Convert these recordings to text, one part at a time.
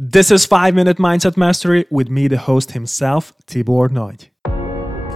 This is 5 Minute Mindset Mastery with me, the host himself, Tibor Nagy.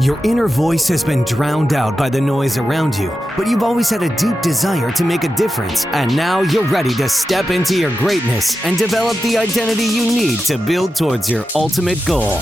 Your inner voice has been drowned out by the noise around you, but you've always had a deep desire to make a difference, and now you're ready to step into your greatness and develop the identity you need to build towards your ultimate goal.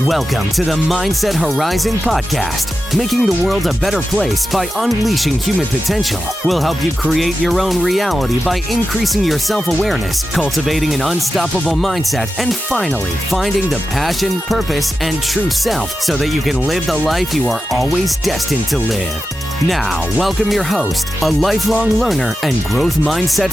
Welcome to the Mindset Horizon podcast. Making the world a better place by unleashing human potential will help you create your own reality by increasing your self awareness, cultivating an unstoppable mindset, and finally finding the passion, purpose, and true self so that you can live the life you are always destined to live. Now, welcome your host, a lifelong learner and growth mindset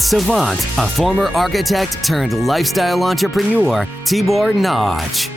savant, a former architect turned lifestyle entrepreneur, Tibor Nagy.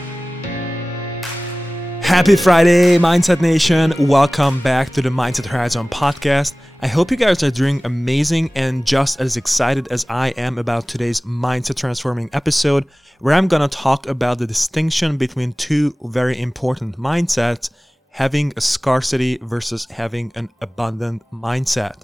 Happy Friday, Mindset Nation. Welcome back to the Mindset Horizon podcast. I hope you guys are doing amazing and just as excited as I am about today's Mindset Transforming episode, where I'm going to talk about the distinction between two very important mindsets having a scarcity versus having an abundant mindset.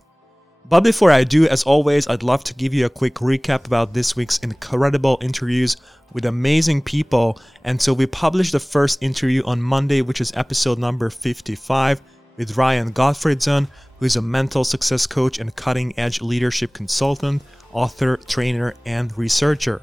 But before I do, as always, I'd love to give you a quick recap about this week's incredible interviews with amazing people. And so we published the first interview on Monday, which is episode number 55 with Ryan Gottfredson, who is a mental success coach and cutting edge leadership consultant, author, trainer, and researcher.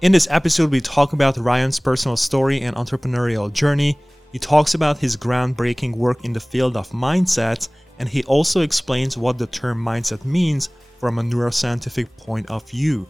In this episode, we talk about Ryan's personal story and entrepreneurial journey. He talks about his groundbreaking work in the field of mindsets, and he also explains what the term mindset means from a neuroscientific point of view.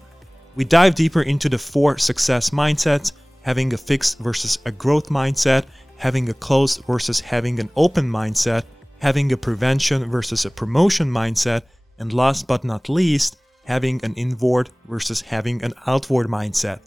We dive deeper into the four success mindsets having a fixed versus a growth mindset, having a closed versus having an open mindset, having a prevention versus a promotion mindset, and last but not least, having an inward versus having an outward mindset.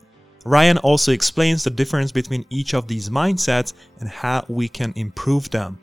Ryan also explains the difference between each of these mindsets and how we can improve them.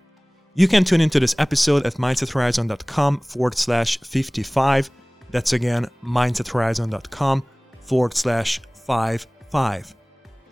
You can tune into this episode at mindsethorizon.com forward slash 55. That's again mindsethorizon.com forward slash 55.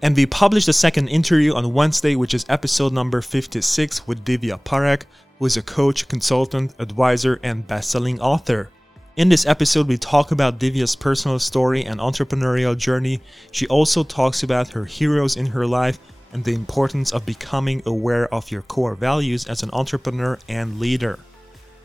And we published the second interview on Wednesday, which is episode number 56 with Divya Parekh, who is a coach, consultant, advisor, and best-selling author. In this episode, we talk about Divya's personal story and entrepreneurial journey. She also talks about her heroes in her life and the importance of becoming aware of your core values as an entrepreneur and leader.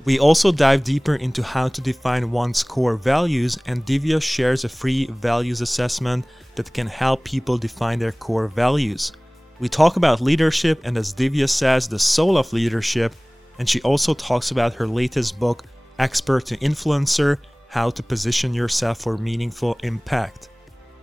We also dive deeper into how to define one's core values, and Divya shares a free values assessment that can help people define their core values. We talk about leadership, and as Divya says, the soul of leadership, and she also talks about her latest book, Expert to Influencer How to Position Yourself for Meaningful Impact.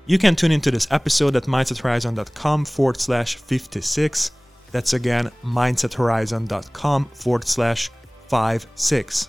You can tune into this episode at mindsethorizon.com forward slash 56. That's again mindsethorizon.com forward slash 5 6.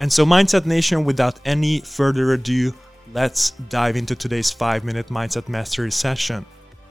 And so, Mindset Nation, without any further ado, let's dive into today's 5 minute Mindset Mastery session.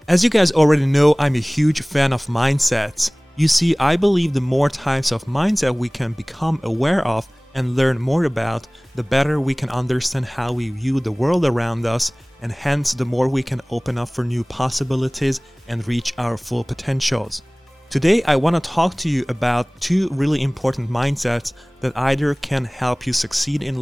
As you guys already know, I'm a huge fan of mindsets. You see, I believe the more types of mindset we can become aware of and learn more about, the better we can understand how we view the world around us, and hence the more we can open up for new possibilities and reach our full potentials. Today, I want to talk to you about two really important mindsets that either can help you succeed in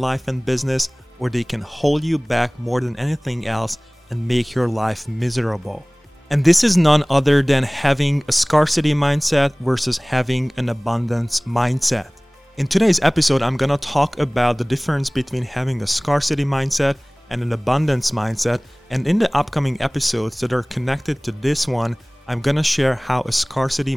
life and business or they can hold you back more than anything else and make your life miserable. And this is none other than having a scarcity mindset versus having an abundance mindset. In today's episode, I'm to talk about the difference between having a scarcity mindset and an abundance mindset. And in the upcoming episodes that are connected to this one, I'm gonna share how a scarcity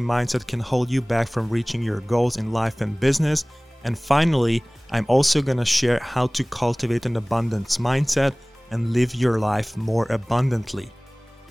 mindset can hold you back from reaching your goals in life and business. And finally, I'm also gonna share how to cultivate an abundance mindset and live your life more abundantly.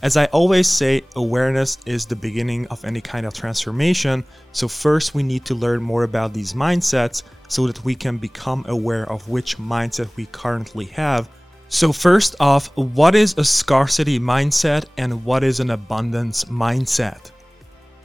As I always say, awareness is the beginning of any kind of transformation. So, first, we need to learn more about these mindsets so that we can become aware of which mindset we currently have so, first off, what is a scarcity mindset and what is an abundance mindset?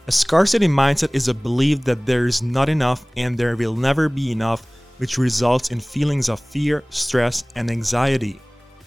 A scarcity mindset is a belief that there is not enough and there will never be enough, which results in feelings of fear, stress, and anxiety.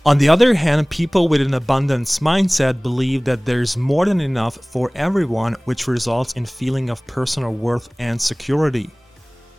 On the other hand, people with an abundance mindset believe that there's more than enough for everyone, which results in feeling of personal worth and security.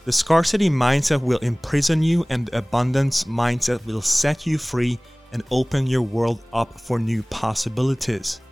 The scarcity mindset will imprison you and the abundance mindset will set you free and open your world up for new possibilities.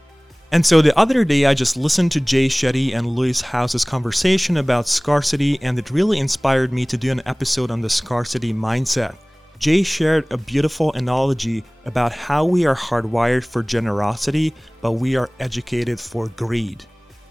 And so the other day, I just listened to Jay Shetty and Lewis Howes's conversation about scarcity, and it really inspired me to do an episode on the scarcity mindset. Jay shared a beautiful analogy about how we are hardwired for generosity, but we are educated for greed.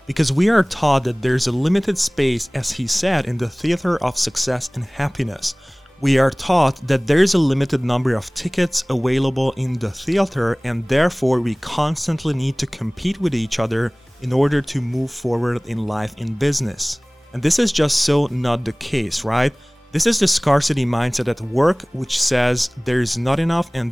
Because we are taught that there's a limited space, as he said, in the theater of success and happiness, we are taught that there is a limited number of tickets available in the theater, and therefore we constantly need to compete with each other in order to move forward in life in business. And this is just so not the case, right? This is the scarcity mindset at work, which says there is not enough and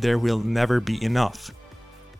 there will never be enough.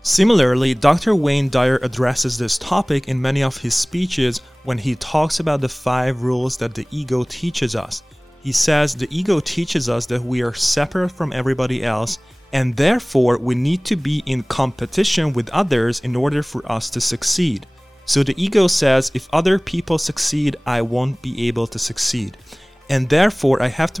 Similarly, Dr. Wayne Dyer addresses this topic in many of his speeches when he talks about the five rules that the ego teaches us. He says the ego teaches us that we are separate from everybody else and therefore we need to be in competition with others in order for us to succeed. So the ego says if other people succeed, I won't be able to succeed. And therefore I have to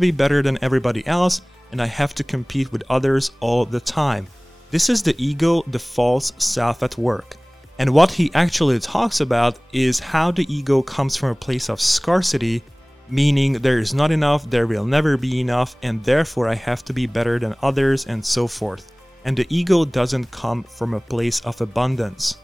be better than everybody else and I have to compete with others all the time. This is the ego, the false self at work. And what he actually talks about is how the ego comes from a place of scarcity meaning there is not enough, there will never be enough, and therefore I have to be better than others, and so forth. And the ego doesn't come from a place of abundance.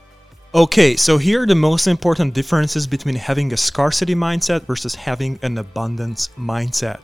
Okay, so here are the most important differences between having a scarcity mindset versus having an abundance mindset.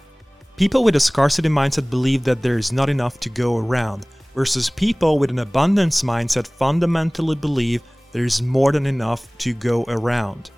People with a scarcity mindset believe that there is not enough to go around, versus people with an abundance mindset fundamentally believe there is more than enough to go around.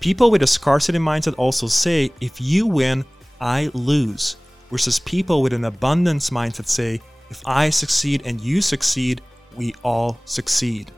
People with a scarcity mindset also say, if you win, I lose. Versus people with an abundance mindset say, if I succeed and you succeed, we all succeed.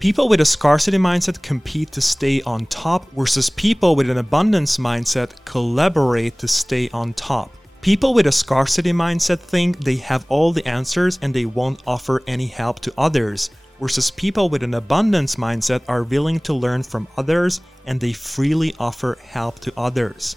People with a scarcity mindset compete to stay on top, versus people with an abundance mindset collaborate to stay on top. People with a scarcity mindset think they have all the answers and they won't offer any help to others, versus people with an abundance mindset are willing to learn from others and they freely offer help to others.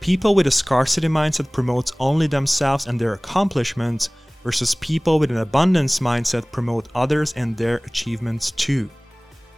People with a scarcity mindset promotes only themselves and their accomplishments versus people with an abundance mindset promote others and their achievements too.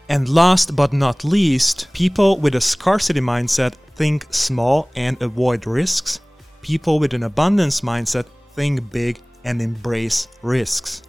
And last but not least, people with a scarcity mindset think small and avoid risks. People with an abundance mindset think big and embrace risks.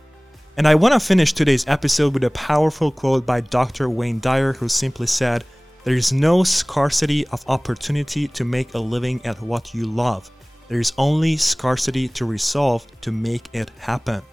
And I want to finish today's episode with a powerful quote by Dr. Wayne Dyer, who simply said, There is no scarcity of opportunity to make a living at what you love. There is only scarcity to resolve to make it happen.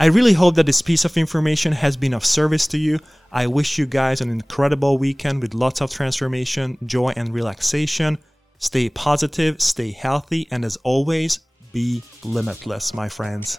I really hope that this piece of information has been of service to you. I wish you guys an incredible weekend with lots of transformation, joy, and relaxation. Stay positive, stay healthy, and as always, be limitless, my friends.